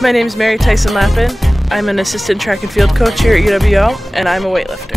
My name is Mary Theisen-Lappen. I'm an assistant track and field coach here at UWO, and I'm a weightlifter.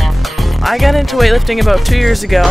I got into weightlifting about two years ago.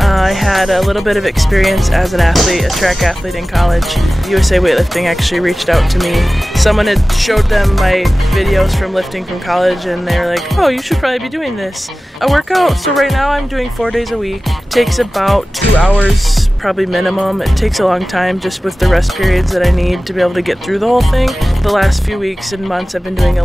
I had a little bit of experience as an athlete, a track athlete in college. USA Weightlifting actually reached out to me. Someone had showed them my videos from lifting from college, and they were like, "Oh, you should probably be doing this." A workout, so right now I'm doing four days a week. It takes about two hours, probably minimum. It takes a long time just with the rest periods that I need to be able to get through the whole thing. The last few weeks and months, I've been doing a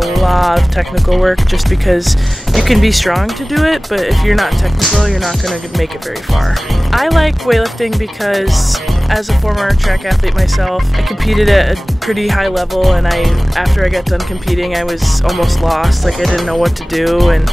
lot of technical work just because you can be strong to do it, but if you're not technical, you're not going to make it very far. I like weightlifting because as a former track athlete myself, I competed at a pretty high level and I after I got done competing, I was almost lost. Like I didn't know what to do and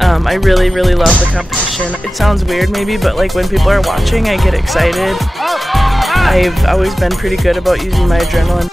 um, I really, really love the competition. It sounds weird maybe, but like when people are watching, I get excited. I've always been pretty good about using my adrenaline.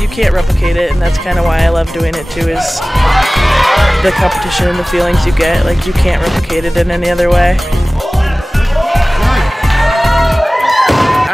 You can't replicate it and that's kind of why I love doing it too is the competition and the feelings you get. Like you can't replicate it in any other way.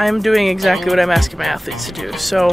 I'm doing exactly what I'm asking my athletes to do. So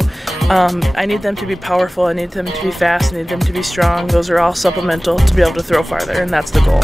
um, I need them to be powerful, I need them to be fast, I need them to be strong. Those are all supplemental to be able to throw farther, and that's the goal.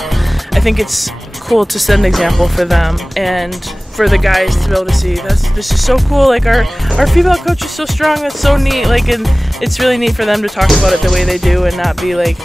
I think it's cool to set an example for them and for the guys to be able to see that's this is so cool like our our female coach is so strong that's so neat like and it's really neat for them to talk about it the way they do and not be like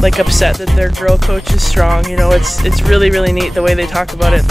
like upset that their girl coach is strong you know it's it's really really neat the way they talk about it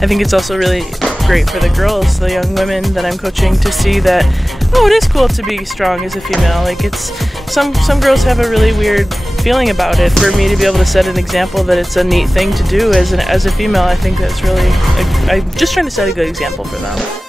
I think it's also really great for the girls, the young women that I'm coaching to see that oh, it is cool to be strong as a female. Like it's some some girls have a really weird feeling about it. For me to be able to set an example that it's a neat thing to do as an as a female, I think that's really like, I'm just trying to set a good example for them.